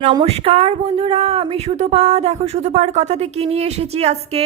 নমস্কার বন্ধুরা, আমি সুতপা। দেখো সুতপার কথাতে কি নিয়ে এসেছি আজকে?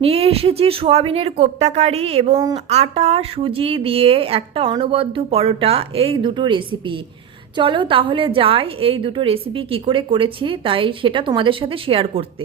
নিয়ে এসেছি সোয়াবিনের কোপ্তাকারি এবং আটা সুজি দিয়ে একটা অনবদ্য পরোটা, এই দুটো রেসিপি চলো তাহলে যাই, এই দুটো রেসিপি কি করে করেছি, তাই সেটা তোমাদের সাথে শেয়ার করতে।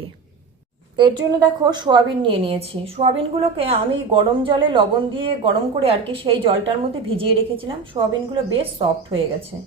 এর জন্য দেখো সোয়াবিন নিয়ে নিয়েছি। সোয়াবিনগুলোকে আমি গরম জলে লবণ দিয়ে গরম করে আর কি সেই জলটার মধ্যে ভিজিয়ে রেখেছিলাম। সোয়াবিনগুলো বেশ সফট হয়ে গেছে।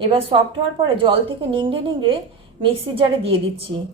এবার সফট হওয়ার পরে জল থেকে নিংড়ে নিংড়ে মিক্সির জারে দিয়ে দিচ্ছি।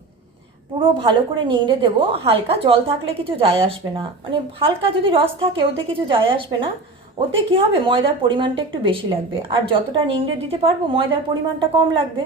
পুরো ভালো করে নিংড়ে দেবো। হালকা জল থাকলে কিছু যায় আসবে না। মানে হালকা যদি রস থাকে, ওতে কিছু যায় আসবে না। ওতে কি হবে? ময়দার পরিমাণটা একটু বেশি লাগবে। আর যতটা নিংড়ে দিতে পারব, ময়দার পরিমাণটা কম লাগবে।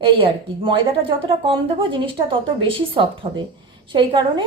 এই আর কি। ময়দাটা যতটা কম দেবো, জিনিসটা তত বেশি সফট হবে। সেই কারণে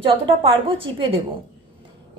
যতটা পারব চিপে দেবো।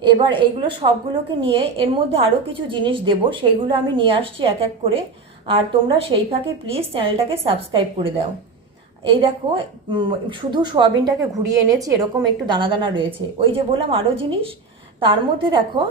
এবার এইগুলো সবগুলোকে নিয়ে এর মধ্যে আরও কিছু জিনিস দেব। সেইগুলো আমি নিয়ে আসছি এক এক করে। আর তোমরা সেই ফাঁকে প্লিজ চ্যানেলটাকে সাবস্ক্রাইব করে দাও। এই দেখো শুধু সোয়াবিনটাকে ঘুরিয়ে এনেছি, এরকম একটু দানা দানা রয়েছে। ওই যে বললাম আরও জিনিস, তার মধ্যে দেখো,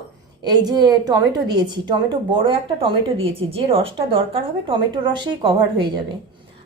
এই যে টমেটো দিয়েছি, টমেটো বড় একটা টমেটো দিয়েছি, যে রসটা দরকার হবে টমেটো রসেই কভার হয়ে যাবে।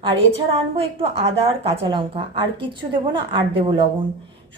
আর এছাড়া আনব একটু আদা আর কাঁচা লঙ্কা, আর কিচ্ছু দেবো না, আর দেবো লবণ।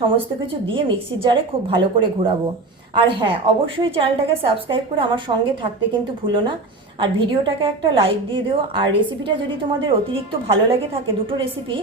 সমস্ত কিছু দিয়ে মিক্সির জারে খুব ভালো করে ঘোরাবো। আর হ্যাঁ অবশ্যই চ্যানেলটাকে সাবস্ক্রাইব করে আমার সঙ্গে থাকতে কিন্তু ভুলো না। আর ভিডিওটাকে একটা লাইক দিয়ে দিও। আর রেসিপিটা যদি তোমাদের অতিরিক্ত ভালো লাগে থাকে, দুটো রেসিপি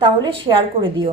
তাহলে শেয়ার করে দিও।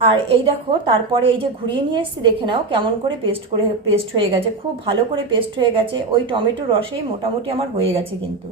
আর এই দেখো, তারপরে এই যে ঘুরিয়ে নিয়ে এসেছি, দেখে নাও কেমন করে পেস্ট করে পেস্ট হয়ে গেছে। খুব ভালো করে পেস্ট হয়ে গেছে। ওই টমেটো রসেই মোটামুটি আমার হয়ে গেছে কিন্তু।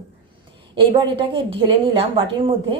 এইবার এটাকে ঢেলে নিলাম বাটির মধ্যে।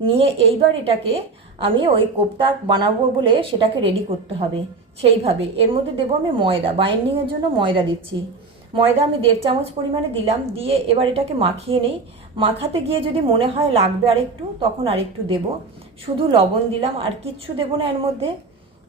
নিয়ে এইবার এটাকে আমি ওই কোপ্তা বানাবো বলে সেটাকে রেডি করতে হবে। সেইভাবে। এর মধ্যে দেবো আমি ময়দা। বাইন্ডিংয়ের জন্য ময়দা দিচ্ছি। ময়দা আমি দেড় চামচ পরিমাণে দিলাম। দিয়ে এবার এটাকে মাখিয়ে নেই। মাখাতে গিয়ে যদি মনে হয় লাগবে আরেকটু, তখন আরেকটু দেব। শুধু লবণ দিলাম। আর কিচ্ছু দেবো না এর মধ্যে।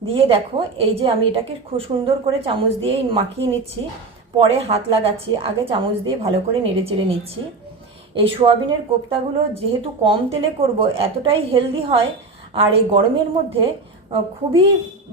দিয়ে দেখো, এই যে আমি এটাকে খুব সুন্দর করে চামচ দিয়েই মাখিয়ে নিচ্ছি। পরে হাত লাগাচ্ছি। আগে চামচ দিয়ে ভালো করে নেড়ে চেড়ে নিচ্ছি। এই সোয়াবিনের কোপ্তাগুলো যেহেতু কম তেলে করব, এতটাই হেলদি হয়। আর এই গরমের মধ্যে খুবই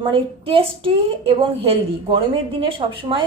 মানে টেস্টি এবং হেলদি গরমের দিনে সবসময়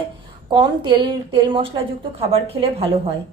কম তেল তেল মশলাযুক্ত খাবার খেলে ভালো হয়।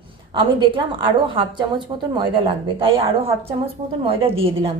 আমি দেখলাম আরও হাফ চামচ মতন ময়দা লাগবে, তাই আরও হাফ চামচ মতন ময়দা দিয়ে দিলাম।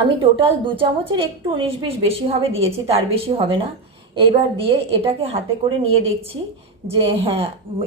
আমি টোটাল দু চামচের একটু উনিশ বিশ বেশি হবে দিয়েছি, তার বেশি হবে না। এইবার দিয়ে এটাকে হাতে করে নিয়ে দেখছি যে হ্যাঁ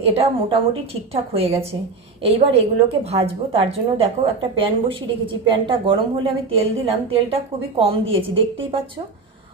এটা মোটামুটি ঠিকঠাক হয়ে গেছে। এইবার এগুলোকে ভাজবো। তার জন্য দেখো একটা প্যান বসিয়ে রেখেছি। প্যানটা গরম হলে আমি তেল দিলাম। তেলটা খুবই কম দিয়েছি। দেখতেই পাচ্ছ?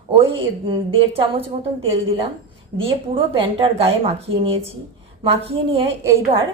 ওই দেড় চামচ মতন তেল দিলাম। দিয়ে পুরো প্যানটার গায়ে মাখিয়ে নিয়েছি। মাখিয়ে নিয়ে এইবার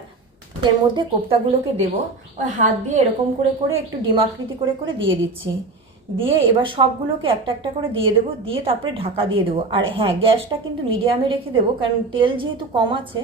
এর মধ্যে কোপ্তাগুলোকে দেবো। ওই হাত দিয়ে এরকম করে করে একটু ডিমাকৃতি করে করে দিয়ে দিচ্ছি। দিয়ে এবার সবগুলোকে একটা একটা করে দিয়ে দেবো, দিয়ে তারপরে ঢাকা দিয়ে দেবো। আর হ্যাঁ গ্যাসটা কিন্তু মিডিয়ামে রেখে দেবো, কারণ তেল যেহেতু কম আছে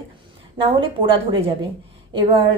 না হলে পোড়া ধরে যাবে। এবার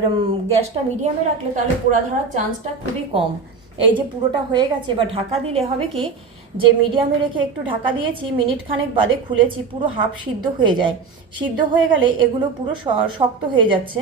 গ্যাসটা মিডিয়ামে রাখলে তাহলে পোড়া ধরার চান্সটা খুবই কম। এই যে পুরোটা হয়ে গেছে, এবার ঢাকা দিলে হবে কি, যে মিডিয়ামে রেখে একটু ঢাকা দিয়েছি মিনিট খানেক বাদে খুলেছি, পুরো হাফ সিদ্ধ হয়ে যায়। সিদ্ধ হয়ে গেলে এগুলো পুরো শক্ত হয়ে যাচ্ছে।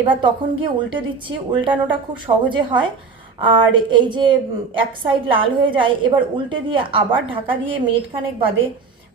এবার তখন গিয়ে উল্টে দিচ্ছি, উল্টানোটা খুব সহজে হয়। আর এই যে এক সাইড লাল হয়ে যায়, এবার উল্টে দিয়ে আবার ঢাকা দিয়ে মিনিট খানেক বাদে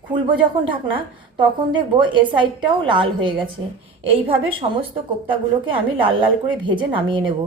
খুলবো যখন ঢাকনা, তখন দেখব এ সাইডটাও লাল হয়ে গেছে। এইভাবে সমস্ত কোপ্তাগুলোকে আমি লাল লাল করে ভেজে নামিয়ে নেব।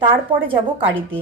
তারপরে যাব কারিতে।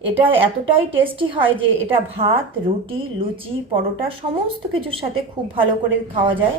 এটা এতটাই টেস্টি হয় যে, এটা ভাত, রুটি, লুচি, পরোটা সমস্ত কিছুর সাথে খুব ভালো করে খাওয়া যায়।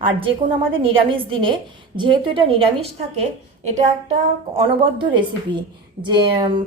আর যে কোনো আমাদের নিরামিষ দিনে, যেহেতু এটা নিরামিষ থাকে, এটা একটা অনবদ্য রেসিপি যে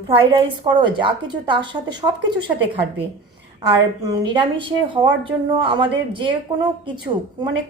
ফ্রাইড রাইস করো, যা কিছু তার সাথে, সব কিছুর সাথে খাটবে। আর নিরামিষে হওয়ার জন্য আমাদের যে কোনো কিছু মানে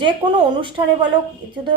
যে কোনো অনুষ্ঠানে বলো, কিছু তো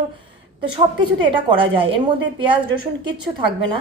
তো সব কিছুতে এটা করা যায়। এর মধ্যে পেঁয়াজ, রসুন কিচ্ছু থাকবে না।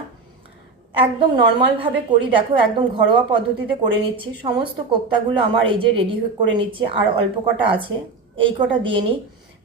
একদম নর্মালভাবে করি, দেখো, একদম ঘরোয়া পদ্ধতিতে করে নিচ্ছি। সমস্ত কোপ্তাগুলো আমার এই যে রেডি করে নিচ্ছি, আর অল্প কটা আছে, এই কটা দিয়ে নিই।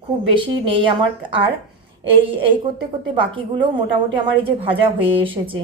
খুব বেশি নেই আমার, আর এই এই করতে করতে বাকিগুলোও মোটামুটি আমার এই যে ভাজা হয়ে এসেছে।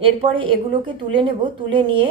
এরপরে এগুলোকে তুলে নেব, তুলে নিয়ে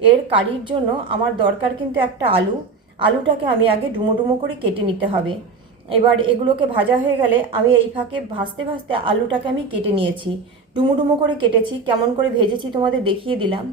এর কারির জন্য আমার দরকার কিন্তু একটা আলু। আলুটাকে আমি আগে ডুমো ডুমো করে কেটে নিতে হবে। এবার এগুলোকে ভাজা হয়ে গেলে আমি এই ফাঁকে ভাজতে ভাজতে আলুটাকে আমি কেটে নিয়েছি। ডুমো ডুমো করে কেটেছি, কেমন করে ভেজেছি তোমাদের দেখিয়ে দিলাম।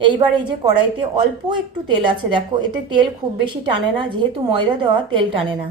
এইবার এই যে কড়াইতে অল্প একটু তেল আছে দেখো, এতে তেল খুব বেশি টানে না, যেহেতু ময়দা দেওয়া তেল টানে না।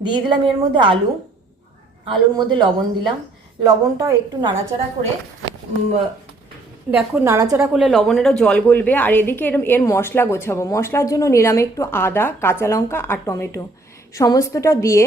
দিয়ে দিলাম এর মধ্যে আলু। আলুর মধ্যে লবণ দিলাম। লবণটাও একটু নাড়াচাড়া করে দেখো, নাড়াচাড়া করলে লবণেরও জল গলবে আর এদিকে এর এর মশলা গোছাবো। মশলার জন্য নিলাম একটু আদা, কাঁচা লঙ্কা আর টমেটো। সমস্তটা দিয়ে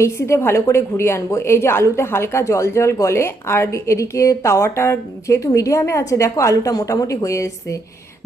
মিক্সিতে ভালো করে ঘুরিয়ে আনব। এই যে আলুতে হালকা জল জল গলে আর এদিকে তাওয়াটা যেহেতু মিডিয়ামে আছে, দেখো আলুটা মোটামুটি হয়ে এসছে।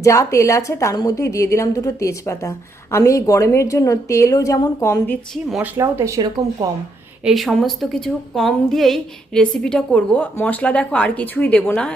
যা তেল আছে তার মধ্যেই দিয়ে দিলাম দুটো তেজপাতা। আমি এই গরমের জন্য তেলও যেমন কম দিচ্ছি, মশলাও তাই সেরকম কম। এই সমস্ত কিছু কম দিয়েই রেসিপিটা করব। মশলা দেখো আর কিছুই দেব না।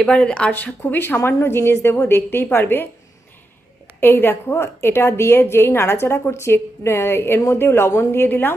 এবার আর খুবই সামান্য জিনিস দেব, দেখতেই পারবে। এই দেখো, এটা দিয়ে যেই নাড়াচাড়া করছি এর মধ্যেও লবণ দিয়ে দিলাম।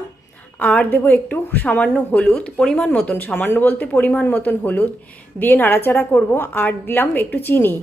আর দেবো একটু সামান্য হলুদ, পরিমাণ মতন, সামান্য বলতে পরিমাণ মতন হলুদ দিয়ে নাড়াচাড়া করব। আর দিলাম একটু চিনি।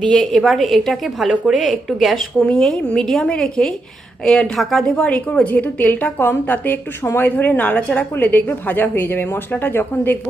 দিয়ে এবার এটাকে ভালো করে একটু গ্যাস কমিয়েই, মিডিয়ামে রেখেই ঢাকা দেবো আর এ করব। যেহেতু তেলটা কম, তাতে একটু সময় ধরে নাড়াচাড়া করলে দেখবে ভাজা হয়ে যাবে। মশলাটা যখন দেখব,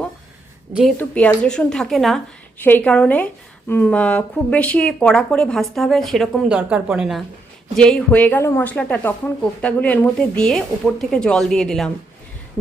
যেহেতু পেঁয়াজ রসুন থাকে না, সেই কারণে খুব বেশি কড়া করে ভাজতে হবে, সেরকম দরকার পড়ে না। যেই হয়ে গেল মশলাটা, তখন কোপ্তাগুলো এর মধ্যে দিয়ে উপর থেকে জল দিয়ে দিলাম।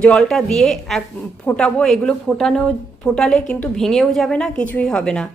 জলটা দিয়ে এক ফোটাবো, এগুলো ফোটানো, ফোটালে কিন্তু ভেঙেও যাবে না, কিছুই হবে না।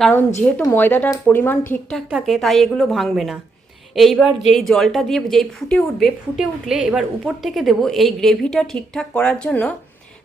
কারণ যেহেতু ময়দাটার পরিমাণ ঠিকঠাক থাকে, তাই এগুলো ভাঙবে না। এইবার যেই জলটা দিয়ে, যেই ফুটে উঠবে, ফুটে উঠলে এবার উপর থেকে দেবো এই গ্রেভিটা ঠিকঠাক করার জন্য।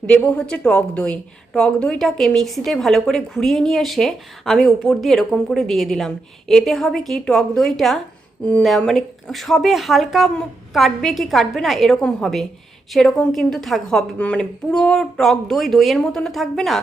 দেবো হচ্ছে টক দই। টক দইটাকে মিক্সিতে ভালো করে ঘুরিয়ে নিয়ে এসে আমি উপর দিয়ে এরকম করে দিয়ে দিলাম। এতে হবে কি, টক দইটা মানে সবে হালকা কাটবে কি কাটবে না এরকম হবে। সেরকম কিন্তু থাক, হবে মানে পুরো টক দই, দইয়ের মতনও থাকবে না।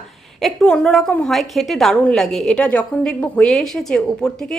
একটু অন্যরকম হয়, খেতে দারুণ লাগে। এটা যখন দেখব হয়ে এসেছে উপর থেকে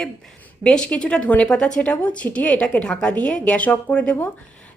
বেশ কিছুটা ধনেপাতা ছেটাবো, ছিটিয়ে এটাকে ঢাকা দিয়ে গ্যাস অফ করে দেবো।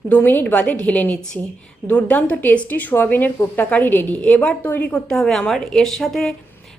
দু মিনিট বাদে ঢেলে নিচ্ছি। দুর্দান্ত টেস্টি সোয়াবিনের কোপ্তা কারি রেডি। এবার তৈরি করতে হবে আমার। এর সাথে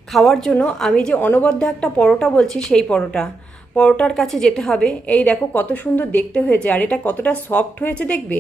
খাওয়ার জন্য আমি যে অনবদ্য একটা পরোটা বলছি, সেই পরোটা। পরোটার কাছে যেতে হবে। এই দেখো কত সুন্দর দেখতে হয়েছে। আর এটা কতটা সফট হয়েছে দেখবে?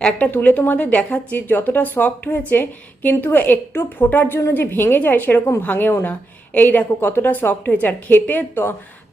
একটা তুলে তোমাদের দেখাচ্ছি, যতটা সফট হয়েছে, কিন্তু একটু ফোটার জন্য যে ভেঙে যায়, সেরকম ভাঙেও না। এই দেখো কতটা সফট হয়েছে। আর খেতে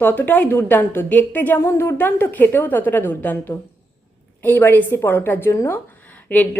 ততটাই দুর্দান্ত। দেখতে যেমন দুর্দান্ত, খেতেও ততটা দুর্দান্ত। এইবার এসে পরোটার জন্য রেড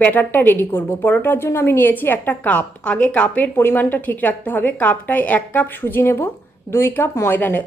ব্যাটারটা রেডি করব। পরোটার জন্য আমি নিয়েছি একটা কাপ আগে কাপের পরিমাণটা ঠিক রাখতে হবে। কাপটায় এক কাপ সুজি নেব, দুই কাপ ময়দা নেব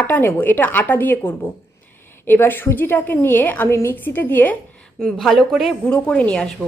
আটা নেব। এটা আটা দিয়ে করব। এবার সুজিটাকে নিয়ে আমি মিক্সিতে দিয়ে ভালো করে গুঁড়ো করে নিয়ে আসব।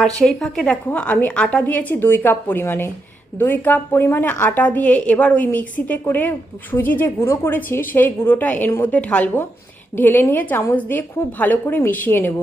আর সেই ফাঁকে দেখো আমি আটা দিয়েছি দুই কাপ পরিমাণে। দুই কাপ পরিমাণে আটা দিয়ে এবার ওই মিক্সিতে করে সুজি যে গুঁড়ো করেছি, সেই গুঁড়োটা এর মধ্যে ঢালবো। ঢেলে নিয়ে চামচ দিয়ে খুব ভালো করে মিশিয়ে নেব।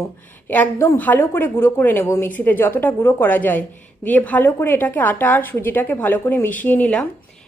একদম ভালো করে গুঁড়ো করে নেব মিক্সিতে, যতটা গুঁড়ো করা যায়। দিয়ে ভালো করে এটাকে, আটা আর সুজিটাকে ভালো করে মিশিয়ে নিলাম।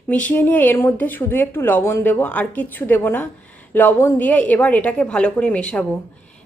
মিশিয়ে নিয়ে এর মধ্যে শুধু একটু লবণ দেবো, আর কিচ্ছু দেবো না। লবণ দিয়ে এবার এটাকে ভালো করে মেশাবো।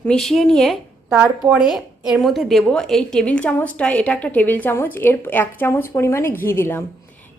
মিশিয়ে নিয়ে তারপরে এর মধ্যে দেব এই টেবিল চামচটা, এটা একটা টেবিল চামচ, এর এক চামচ পরিমাণে ঘি দিলাম।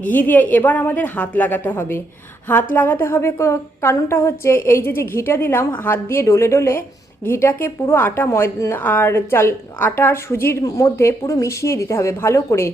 ঘি দিয়ে এবার আমাদের হাত লাগাতে হবে। হাত লাগাতে হবে কারণটা হচ্ছে এই যে যে ঘিটা দিলাম, হাত দিয়ে ডলে ডলে ঘিটাকে পুরো আটা ময়, আর চাল, আটা আর সুজির মধ্যে পুরো মিশিয়ে দিতে হবে, ভালো করে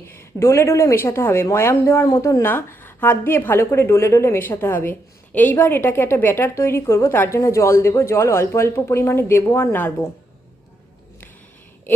ডলে ডলে মেশাতে হবে। ময়াম দেওয়ার মতন না, হাত দিয়ে ভালো করে ডলে ডলে মেশাতে হবে। এইবার এটাকে একটা ব্যাটার তৈরি করব, তার জন্য জল দেব। জল অল্প অল্প পরিমাণে দেবো আর নাড়বো।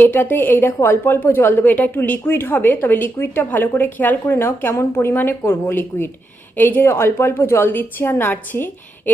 এটাতে এই দেখো অল্প অল্প জল দেবো, এটা একটু লিকুইড হবে, তবে লিকুইডটা ভালো করে খেয়াল করে নাও কেমন পরিমাণে করব লিকুইড এই যে অল্প অল্প জল দিচ্ছি আর নাড়ছি,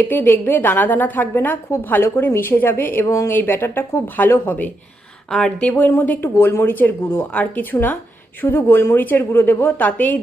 এতে দেখবে দানা দানা থাকবে না, খুব ভালো করে মিশে যাবে এবং এই ব্যাটারটা খুব ভালো হবে। আর দেবো এর মধ্যে একটু গোলমরিচের গুঁড়ো, আর কিছু না, শুধু গোলমরিচের গুঁড়ো দেবো, তাতেই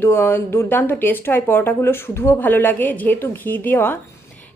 দুর্দান্ত টেস্ট হয়, পরোটাগুলো শুধুও ভালো লাগে, যেহেতু ঘি দেওয়া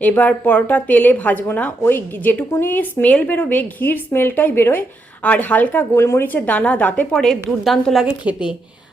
এবার পরোটা তেলে ভাজবো না। ওই যেটুকুনি স্মেল বেরোবে, ঘির স্মেলটাই বেরোয়। আর হালকা গোলমরিচের দানা দাঁতে পড়ে, দুর্দান্ত লাগে খেতে।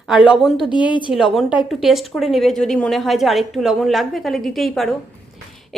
আর লবণ তো দিয়েইছি লবণটা একটু টেস্ট করে নেবে। যদি মনে হয় যে আরেকটু লবণ লাগবে, তাহলে দিতেই পারো।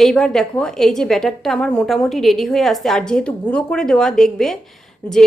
এইবার দেখো, এই যে ব্যাটারটা আমার মোটামুটি রেডি হয়ে আসছে। আর যেহেতু গুঁড়ো করে দেওয়া, দেখবে যে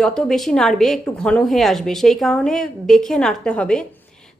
যত বেশি নাড়বে, একটু ঘন হয়ে আসবে। সেই কারণে দেখে নাড়তে হবে।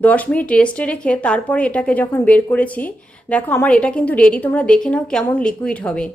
দশ মিনিট রেস্টে রেখে তারপরে এটাকে যখন বের করেছি, দেখো আমার এটা কিন্তু রেডি তোমরা দেখে নাও কেমন লিকুইড হবে।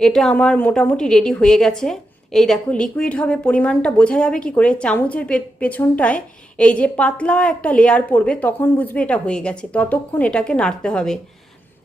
এটা আমার মোটামুটি রেডি হয়ে গেছে। এই দেখো লিকুইড হবে পরিমাণটা বোঝা যাবে কি করে? চামচের পেছনটায় এই যে পাতলা একটা লেয়ার পড়বে, তখন বুঝবে এটা হয়ে গেছে। ততক্ষণ এটাকে নাড়তে হবে।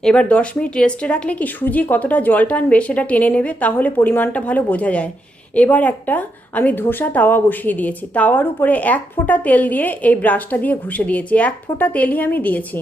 এবার দশ মিনিট রেস্টে রাখলে কি সুজি কতটা জল টানবে সেটা টেনে নেবে, তাহলে পরিমাণটা ভালো বোঝা যায়। এবার একটা আমি ধোসা তাওয়া বসিয়ে দিয়েছি। তাওয়ার উপরে এক ফোঁটা তেল দিয়ে এই ব্রাশটা দিয়ে ঘষে দিয়েছি। এক ফোঁটা তেলই আমি দিয়েছি।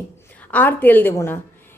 আর তেল দেবো না।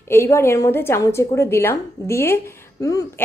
এইবার এর মধ্যে চামচে করে দিলাম। দিয়ে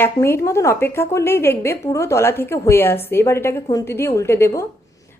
এক মিনিট মতন অপেক্ষা করলেই দেখবে পুরো তলা থেকে হয়ে আসছে। এবার এটাকে খুন্তি দিয়ে উল্টে দেবো।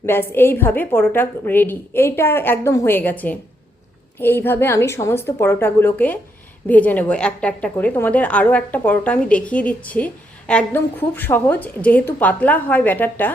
ব্যাস, এইভাবে পরোটা রেডি এইটা একদম হয়ে গেছে। এইভাবে আমি সমস্ত পরোটাগুলোকে ভেজে নেব একটা একটা করে। তোমাদের আরও একটা পরোটা আমি দেখিয়ে দিচ্ছি। একদম খুব সহজ। যেহেতু পাতলা হয় ব্যাটারটা,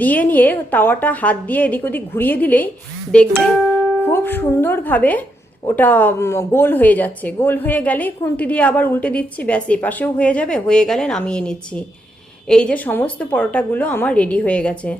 দিয়ে নিয়ে তাওয়াটা হাত দিয়ে এদিক ওদিক ঘুরিয়ে দিলেই দেখবে খুব সুন্দরভাবে ওটা গোল হয়ে যাচ্ছে। গোল হয়ে গেলেই খুন্তি দিয়ে আবার উল্টে দিচ্ছি, ব্যাস এপাশেও হয়ে যাবে, হয়ে গেলে নামিয়ে নিচ্ছি। এই যে সমস্ত পরোটাগুলো আমার রেডি হয়ে গেছে।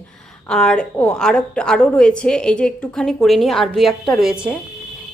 আর, ও আরও আরও রয়েছে, এই যে একটুখানি করে নিয়ে আর দুই একটা রয়েছে।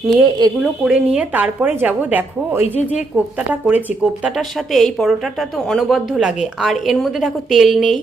নিয়ে এগুলো করে নিয়ে তারপরে যাব। দেখো, ওই যে যে কোপ্তাটা করেছি, কোপ্তাটার সাথে এই পরোটাটা তো অনবদ্য লাগে। আর এর মধ্যে দেখো তেল নেই।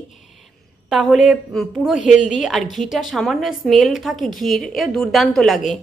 তাহলে পুরো হেলদি। আর ঘিটা সামান্য স্মেল থাকে ঘির, এ দুর্দান্ত লাগে।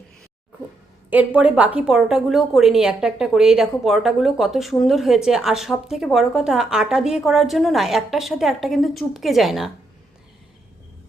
এরপরে বাকি পরোটাগুলোও করে নিই একটা একটা করে। এই দেখো, পরোটাগুলো কত সুন্দর হয়েছে। আর সব থেকে বড় কথা, আটা দিয়ে করার জন্য না, একটার সাথে একটা কিন্তু চুপকে যায় না।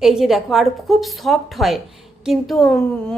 এই যে দেখো, আর খুব সফট হয়। কিন্তু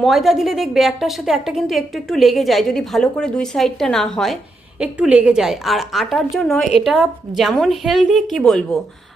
ময়দা দিলে দেখবে একটার সাথে একটা কিন্তু একটু একটু লেগে যায়। যদি ভালো করে দুই সাইডটা না হয়, একটু লেগে যায়। আর আটার জন্য এটা যেমন হেলদি কি বলব?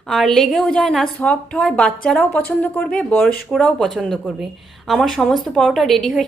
আর লেগেও যায় না সফট হয়, বাচ্চারাও পছন্দ করবে, বয়স্করাও পছন্দ করবে। আমার সমস্ত পরোটা রেডি হয়ে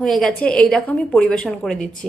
হয়ে গেছে। এই দেখো আমি পরিবেশন করে দিচ্ছি।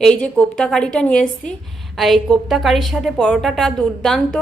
এই যে কোপ্তা কারিটা নিয়ে এসেছি আর এই কোপ্তা কারির সাথে পরোটাটা দুর্দান্ত।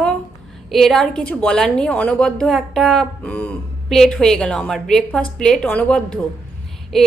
এর আর কিছু বলার নেই। অনবদ্য একটা প্লেট হয়ে গেল আমার। ব্রেকফাস্ট প্লেট অনবদ্য।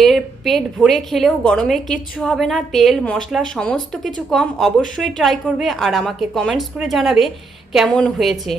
এর পেট ভরে খেলেও গরমে কিচ্ছু হবে না, তেল, মশলা, সমস্ত কিছু কম অবশ্যই ট্রাই করবে আর আমাকে কমেন্টস করে জানাবে কেমন হয়েছে।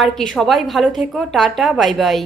আর কি, সবাই ভালো থেকো, টাটা বাই বাই